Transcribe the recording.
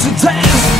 to dance.